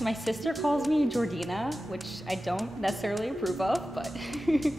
My sister calls me Jordina, which I don't necessarily approve of, but.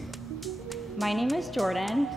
My name is Jordan.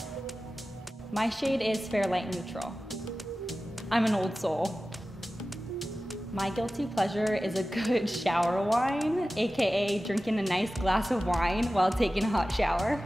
My shade is Fair Light Neutral. I'm an old soul. My guilty pleasure is a good shower wine, AKA drinking a nice glass of wine while taking a hot shower.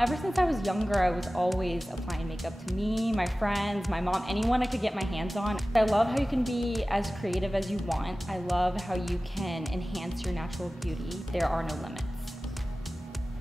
Ever since I was younger, I was always applying makeup to me, my friends, my mom, anyone I could get my hands on. I love how you can be as creative as you want. I love how you can enhance your natural beauty. There are no limits.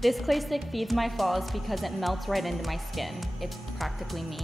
This clay stick feeds my flaws because it melts right into my skin. It's practically me.